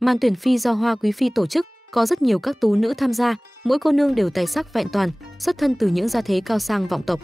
Màn tuyển phi do Hoa Quý phi tổ chức, có rất nhiều các tú nữ tham gia, mỗi cô nương đều tài sắc vẹn toàn, xuất thân từ những gia thế cao sang vọng tộc.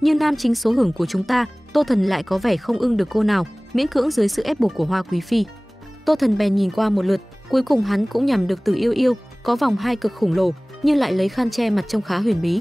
Như nam chính số hưởng của chúng ta, Tô Thần lại có vẻ không ưng được cô nào, miễn cưỡng dưới sự ép buộc của Hoa Quý phi. Tô Thần bèn nhìn qua một lượt, cuối cùng hắn cũng nhằm được Từ Yêu Yêu, có vòng hai cực khủng lồ, nhưng lại lấy khăn che mặt trông khá huyền bí.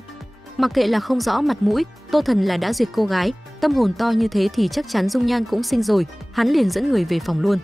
Mặc kệ là không rõ mặt mũi, Tô Thần là đã duyệt cô gái, tâm hồn to như thế thì chắc chắn dung nhan cũng xinh rồi, hắn liền dẫn người về phòng luôn.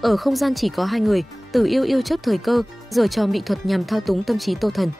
Ở không gian chỉ có hai người, Tử Yêu Yêu chớp thời cơ, rồi cho mỹ thuật nhằm thao túng tâm trí Tô Thần.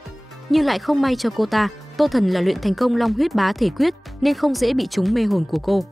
Nhưng lại không may cho cô ta, Tô Thần là luyện thành công Long huyết bá thể quyết, nên không dễ bị trúng mê hồn của cô.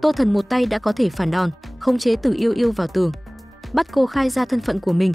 Tô Thần một tay đã có thể phản đòn, khống chế Tử Yêu Yêu vào tường, bắt cô khai ra thân phận của mình.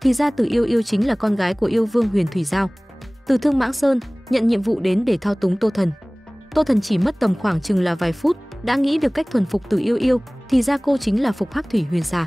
Thì ra Tử Yêu Yêu chính là con gái của yêu vương Huyền Thủy Giao. Từ Thương Mãng Sơn nhận nhiệm vụ đến để thao túng Tô Thần. Tô Thần chỉ mất tầm khoảng chừng là vài phút đã nghĩ được cách thuần phục Tử Yêu Yêu, thì ra cô chính là Phục Hắc Thủy Huyền Xà.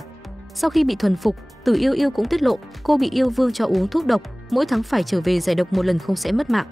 Sau khi bị thuần phục, từ Yêu Yêu cũng tiết lộ cô bị yêu vương cho uống thuốc độc, mỗi tháng phải trở về giải độc một lần không sẽ mất mạng.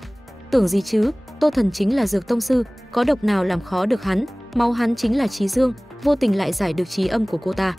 Tưởng gì chứ, Tô Thần chính là dược tông sư, có độc nào làm khó được hắn, máu hắn chính là trí dương, vô tình lại giải được trí âm của cô ta.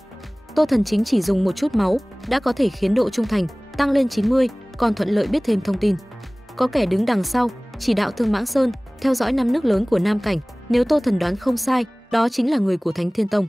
Tô Thần chính chỉ dùng một chút máu đã có thể khiến độ trung thành tăng lên 90, còn thuận lợi biết thêm thông tin. Có kẻ đứng đằng sau, chỉ đạo Thương Mãng Sơn theo dõi năm nước lớn của Nam Cảnh, nếu Tô Thần đoán không sai, đó chính là người của Thánh Thiên Tông.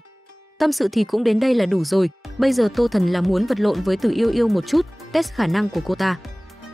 Tâm sự thì cũng đến đây là đủ rồi, bây giờ Tô Thần là muốn vật lộn với Từ Yêu Yêu một chút, test khả năng của cô ta.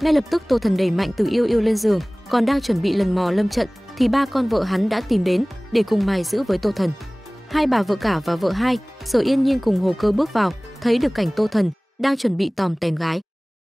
Ngay lập tức Tô Thần đẩy mạnh Từ Yêu Yêu lên giường, còn đang chuẩn bị lần mò lâm trận thì ba con vợ hắn đã tìm đến để cùng mài giữ với Tô Thần. Hai bà vợ cả và vợ hai, Sở Yên Nhiên cùng Hồ Cơ bước vào, thấy được cảnh Tô Thần đang chuẩn bị tòm tèm gái.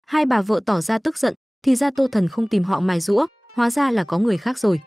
Hai bà vợ tỏ ra tức giận, thì ra Tô Thần không tìm họ mài rũa, hóa ra là có người khác rồi.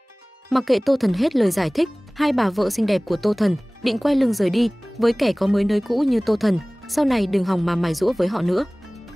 Mặc kệ Tô Thần hết lời giải thích, hai bà vợ xinh đẹp của Tô Thần định quay lưng rời đi, với kẻ có mới nới cũ như Tô Thần, sau này đừng hòng mà mài rũa với họ nữa.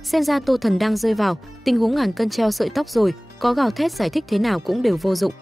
Xem ra Tô Thần đang rơi vào tình huống ngàn cân treo sợi tóc rồi, có gào thét giải thích thế nào cũng đều vô dụng.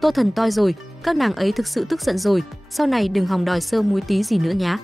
Tô Thần toi rồi, các nàng ấy thực sự tức giận rồi, sau này đừng hòng đòi sơ muối tí gì nữa nhá.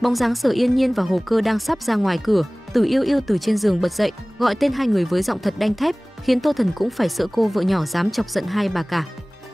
Bóng dáng Sở Yên Nhiên và Hồ Cơ đang sắp ra ngoài cửa, Từ Yêu Yêu từ trên giường bật dậy, gọi tên hai người với giọng thật đanh thép, khiến Tô Thần cũng phải sợ cô vợ nhỏ dám chọc giận hai bà cả.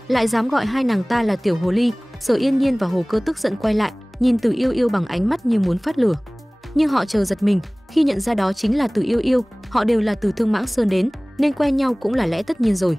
Lại dám gọi hai nàng ta là tiểu hồ ly, Sở Yên Nhiên và Hồ Cơ tức giận quay lại, nhìn Từ Yêu Yêu bằng ánh mắt như muốn phát lửa. Nhưng họ chờ giật mình, khi nhận ra đó chính là Từ Yêu Yêu, họ đều là từ Thương Mãng Sơn đến, nên quen nhau cũng là lẽ tất nhiên rồi.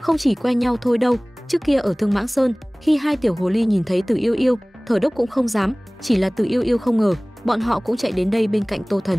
Không chỉ quen nhau thôi đâu, trước kia ở Thương Mãng Sơn, khi hai tiểu hồ ly nhìn thấy Từ Yêu Yêu, thở đốc cũng không dám, chỉ là Từ Yêu Yêu không ngờ, bọn họ cũng chạy đến đây bên cạnh Tô Thần.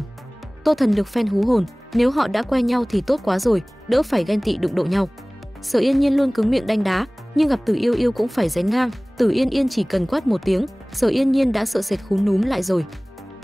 Tô Thần được phen hú hồn, nếu họ đã quen nhau thì tốt quá rồi, đỡ phải ghen tị đụng độ nhau. Sở Yên Nhiên luôn cứng miệng đanh đá, nhưng gặp Từ Yêu Yêu cũng phải rén ngang, Từ Yên Yên chỉ cần quát một tiếng, Sở Yên Nhiên đã sợ sệt khúm núm lại rồi.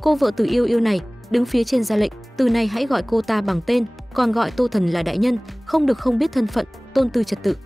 Cô vợ Từ Yêu Yêu này, đứng phía trên ra lệnh, từ này hãy gọi cô ta bằng tên, còn gọi Tô Thần là đại nhân, không được không biết thân phận, tôn tư trật tự.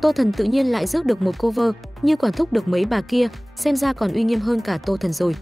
Tô Thần tự nhiên lại rước được một cô vơ, như quản thúc được mấy bà kia, xem ra còn uy nghiêm hơn cả Tô Thần rồi.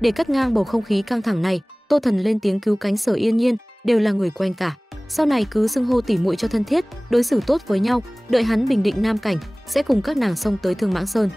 Để cắt ngang bầu không khí căng thẳng này, Tô Thần lên tiếng cứu cánh Sở Yên Nhiên, đều là người quen cả. Sau này cứ xưng hô tỉ muội cho thân thiết, đối xử tốt với nhau, đợi hắn bình định nam cảnh, sẽ cùng các nàng xông tới Thương Mãng Sơn.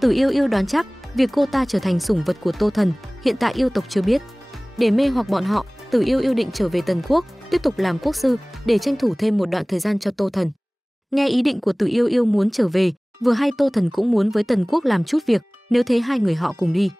Tử Yêu Yêu đoán chắc, việc cô ta trở thành sủng vật của Tô Thần, hiện tại yêu tộc chưa biết. Để mê hoặc bọn họ, Tử Yêu Yêu định trở về Tần Quốc, tiếp tục làm quốc sư để tranh thủ thêm một đoạn thời gian cho Tô Thần. Nghe ý định của Tử Yêu Yêu muốn trở về, vừa hay Tô Thần cũng muốn với Tần Quốc làm chút việc, nếu thế hai người họ cùng đi.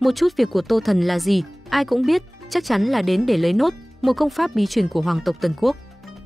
Một chút việc của Tô Thần là gì, ai cũng biết, chắc chắn là đến để lấy nốt một công pháp bí truyền của hoàng tộc Tần Quốc.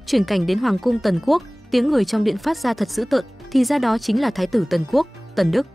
Chuyển cảnh đến hoàng cung Tần Quốc, tiếng người trong điện phát ra thật dữ tợn, thì ra đó chính là thái tử Tần Quốc, Tần Đức.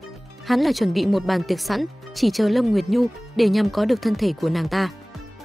Hắn là chuẩn bị một bàn tiệc sẵn, chỉ chờ Lâm Nguyệt Nhu để nhằm có được thân thể của nàng ta.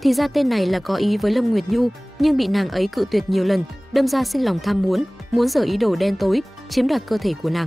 Thì ra tên này là có ý với Lâm Nguyệt Nhu, nhưng bị nàng ấy cự tuyệt nhiều lần, đâm ra sinh lòng tham muốn, muốn dở ý đồ đen tối, chiếm đoạt cơ thể của nàng.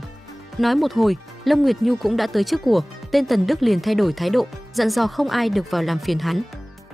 Nói một hồi, Lâm Nguyệt Nhu cũng đã tới trước của, tên Tần Đức liền thay đổi thái độ, dặn dò không ai được vào làm phiền hắn.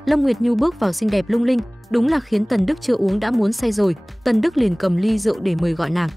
Lâm Nguyệt Nhu bước vào xinh đẹp lung linh, đúng là khiến Tần Đức chưa uống đã muốn say rồi, Tần Đức liền cầm ly rượu để mời gọi nàng.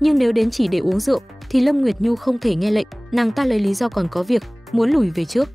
Nhưng nếu đến chỉ để uống rượu thì Lâm Nguyệt Nhu không thể nghe lệnh, nàng ta lấy lý do còn có việc, muốn lùi về trước.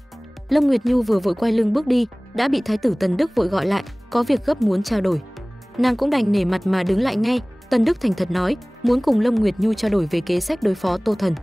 Lâm Nguyệt Nhu vừa vội quay lưng bước đi, đã bị thái tử Tần Đức vội gọi lại, có việc gấp muốn trao đổi. Nàng cũng đành nể mặt mà đứng lại nghe, Tần Đức thành thật nói, muốn cùng Lâm Nguyệt Nhu trao đổi về kế sách đối phó Tô Thần.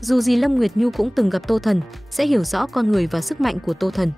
Dù gì Lâm Nguyệt Nhu cũng từng gặp Tô Thần, sẽ hiểu rõ con người và sức mạnh của Tô Thần.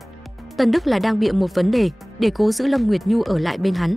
Tần Đức là đang bịa một vấn đề để cố giữ Lâm Nguyệt Nhu ở lại bên hắn.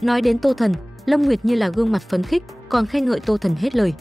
Nói đến Tô Thần, Lâm Nguyệt như là gương mặt phấn khích, còn khen ngợi Tô Thần hết lời.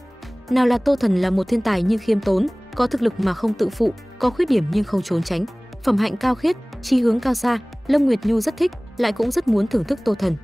Nào là Tô Thần là một thiên tài nhưng khiêm tốn, có thực lực mà không tự phụ, có khuyết điểm nhưng không trốn tránh, phẩm hạnh cao khiết, chi hướng cao xa, Lâm Nguyệt Nhu rất thích, lại cũng rất muốn thưởng thức Tô Thần.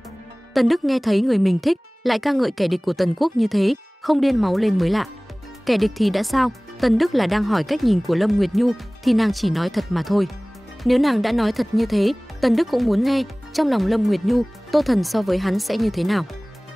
Tần Đức nghe thấy người mình thích, lại ca ngợi kẻ địch của Tần Quốc như thế, không điên máu lên mới lạ. Kẻ địch thì đã sao? Tần Đức là đang hỏi cách nhìn của Lâm Nguyệt Nhu, thì nàng chỉ nói thật mà thôi. Nếu nàng đã nói thật như thế, Tần Đức cũng muốn nghe, trong lòng Lâm Nguyệt Nhu, Tô Thần so với hắn sẽ như thế nào.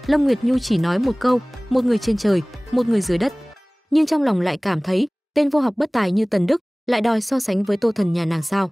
Lâm Nguyệt Nhu chỉ nói một câu, một người trên trời, một người dưới đất. Nhưng trong lòng lại cảm thấy, tên vô học bất tài như Tần Đức lại đòi so sánh với Tô Thần nhà nàng sao?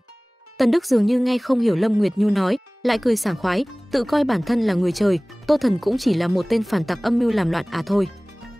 Tần Đức dường như nghe không hiểu Lâm Nguyệt Nhu nói, lại cười sảng khoái, tự coi bản thân là người trời, Tô Thần cũng chỉ là một tên phản tặc âm mưu làm loạn à thôi.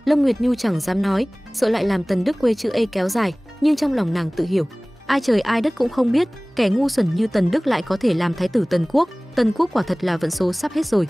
Lâm Nguyệt Nhu chẳng dám nói, sợ lại làm Tần Đức quê chữ A kéo dài, nhưng trong lòng nàng tự hiểu, ai trời ai đất cũng không biết, kẻ ngu xuẩn như Tần Đức lại có thể làm thái tử Tần Quốc, Tần Quốc quả thật là vận số sắp hết rồi.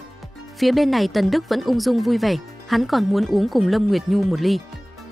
Phía bên này Tần Đức vẫn ung dung vui vẻ, hắn còn muốn uống cùng Lâm Nguyệt Nhu một ly.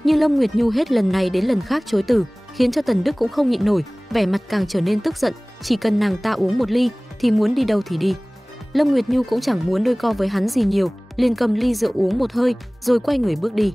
Nhưng Lâm Nguyệt Nhu hết lần này đến lần khác chối từ, khiến cho Tần Đức cũng không nhịn nổi, vẻ mặt càng trở nên tức giận, chỉ cần nàng ta uống một ly thì muốn đi đâu thì đi. Lâm Nguyệt Nhu cũng chẳng muốn đôi co với hắn gì nhiều, liền cầm ly rượu uống một hơi, rồi quay người bước đi.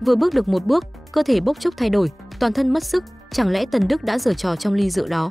Vừa bước được một bước, cơ thể bốc chốc thay đổi, toàn thân mất sức, chẳng lẽ Tần Đức đã giở trò trong ly rượu đó.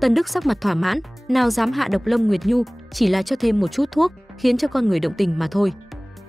Tần Đức sắc mặt thỏa mãn, nào dám hạ độc Lâm Nguyệt Nhu, chỉ là cho thêm một chút thuốc, khiến cho con người động tình mà thôi.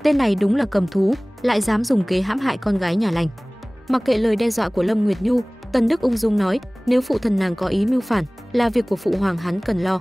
Tên này đúng là cầm thú, lại dám dùng kế hãm hại con gái nhà lành. Mặc kệ lời đe dọa của Lâm Nguyệt Nhu, Tần Đức ung dung nói, nếu phụ thần nàng có ý mưu phản, là việc của phụ hoàng hắn cần lo.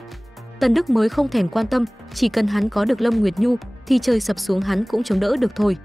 Tần Đức mới không thèm quan tâm, chỉ cần hắn có được Lâm Nguyệt Nhu thì trời sập xuống hắn cũng chống đỡ được thôi.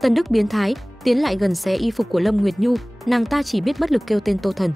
Tần Đức biến thái, tiến lại gần xé y phục của Lâm Nguyệt Nhu, nàng ta chỉ biết bất lực kêu tên Tô Thần.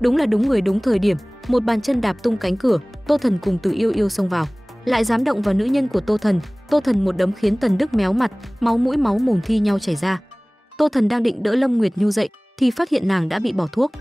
Đúng là đúng người đúng thời điểm, một bàn chân đạp tung cánh cửa, Tô Thần cùng Từ Yêu Yêu xông vào, lại dám động vào nữ nhân của Tô Thần, Tô Thần một đấm khiến Tần Đức méo mặt, máu mũi máu mồm thi nhau chảy ra. Tô Thần đang định đỡ Lâm Nguyệt Nhu dậy thì phát hiện nàng đã bị bỏ thuốc.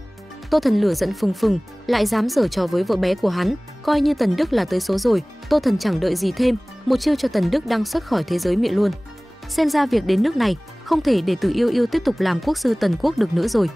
Tô Thần lửa giận phừng phừng, lại dám giở trò với vợ bé của hắn, coi như Tần Đức là tới số rồi, Tô Thần chẳng đợi gì thêm, một chiêu cho Tần Đức đang xuất khỏi thế giới miệng luôn. Xem ra việc đến nước này, không thể để Từ Yêu Yêu tiếp tục làm quốc sư Tần Quốc được nữa rồi.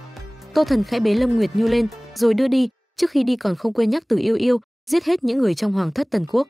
Tô Thần khẽ bế Lâm Nguyệt Nhu lên, rồi đưa đi, trước khi đi còn không quên nhắc Từ Yêu Yêu, giết hết những người trong hoàng thất Tần Quốc.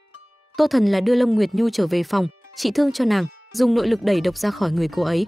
Tô Thần là đưa Lâm Nguyệt Nhu trở về phòng, trị thương cho nàng, dùng nội lực đẩy độc ra khỏi người cô ấy.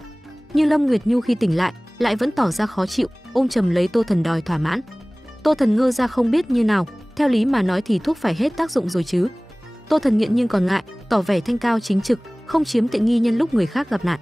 Nhưng Lâm Nguyệt Nhu khi tỉnh lại, lại vẫn tỏ ra khó chịu, ôm chầm lấy Tô Thần đòi thỏa mãn. Tô Thần ngơ ra không biết như nào, theo lý mà nói thì thuốc phải hết tác dụng rồi chứ. Tô Thần nghiện nhưng còn ngại, tỏ vẻ thanh cao chính trực, không chiếm tiện nghi nhân lúc người khác gặp nạn.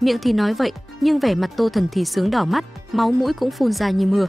Miệng thì nói vậy, nhưng vẻ mặt Tô Thần thì sướng đỏ mắt, máu mũi cũng phun ra như mưa.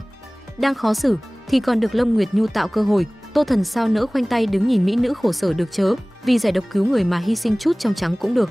Đang khó xử thì còn được Lâm Nguyệt Nhu tạo cơ hội, Tô Thần sao nỡ khoanh tay đứng nhìn mỹ nữ khổ sở được chớ, vì giải độc cứu người mà hy sinh chút trong trắng cũng được.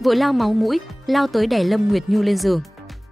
Vội lao máu mũi, lao tới đè Lâm Nguyệt Nhu lên giường.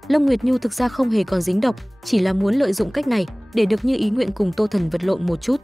Lâm Nguyệt Nhu thực ra không hề còn dính độc, chỉ là muốn lợi dụng cách này để được như ý nguyện cùng Tô Thần vật lộn một chút.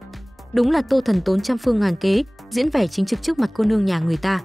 Đúng là Tô Thần tốn trăm phương ngàn kế, diễn vẻ chính trực trước mặt cô nương nhà người ta.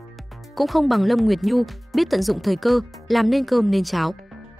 Cũng không bằng Lâm Nguyệt Nhu, biết tận dụng thời cơ, làm nên cơm nên cháo.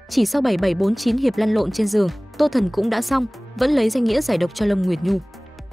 Chỉ sau 7749 hiệp lăn lộn trên giường, Tô Thần cũng đã xong, vẫn lấy danh nghĩa giải độc cho Lâm Nguyệt Nhu.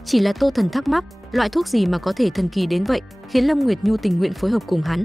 Chỉ là Tô Thần thắc mắc, loại thuốc gì mà có thể thần kỳ đến vậy, khiến Lâm Nguyệt Nhu tình nguyện phối hợp cùng hắn.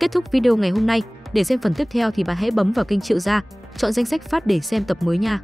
Kết thúc video ngày hôm nay, để xem phần tiếp theo thì bạn hãy bấm vào kênh Triệu Gia, chọn danh sách phát để xem tập mới nha.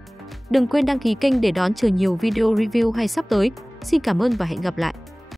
Đừng quên đăng ký kênh để đón chờ nhiều video review hay sắp tới. Xin cảm ơn và hẹn gặp lại.